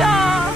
ya.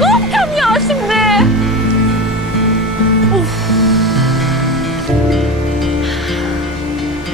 Ne yapacağım ya şimdi? Of.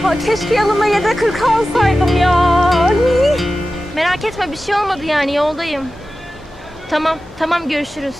Ha, keşke yanıma yedek kırk alsaydım ya. Merak etme bir şey olmadı yani yoldayım. Tamam tamam görüşürüz.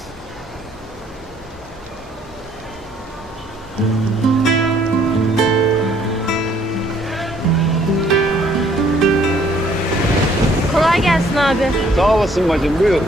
Gelsin abi. Sağ olasın bacım buyur.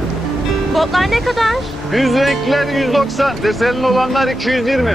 Botlar ne kadar? Düz renkler 190, desenli olanlar 220.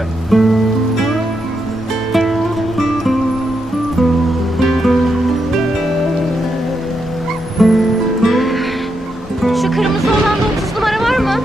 Şu kırmızı olan da 30 numara var mı?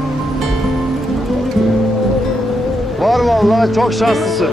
Var vallahi çok şanslısın.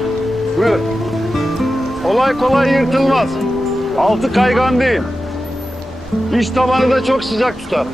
Buyur. Kolay kolay yırtılmaz. Altı kaygan değil. İç tabanı da çok sıcak tutar.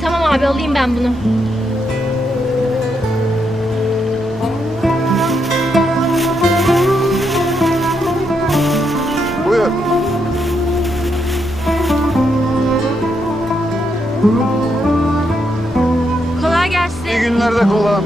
Tamam abi alayım ben bunu. Buyur. Kolay İyi gelsin. günlerde kullan.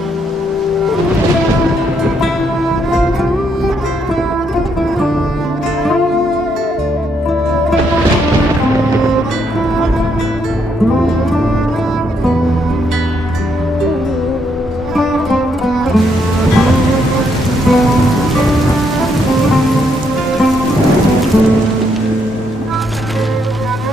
Hoş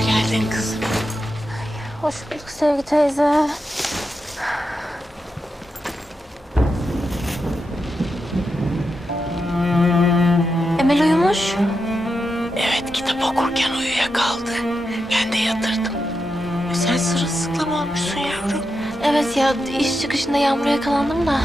geldin kızım. Hoş bulduk Sevgi teyze. Emel uyumuş. Evet kitap okurken uyuyakaldı. Ben de yatırdım. E sen sırılsıklam olmuşsun yavrum. Evet ya iş çıkışında yağmura yakalandım da.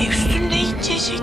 E üstünde incecik.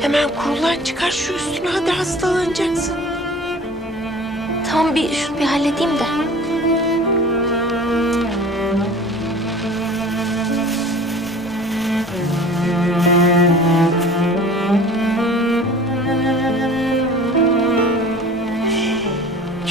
Hemen kurulan çıkar şu üstünü hadi hastalanacaksın. Tamam bir şunu bir halledeyim de.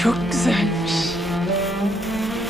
Çok güzelmiş.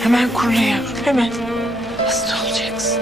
Hemen kurula yavrum hemen. Hasta olacaksın.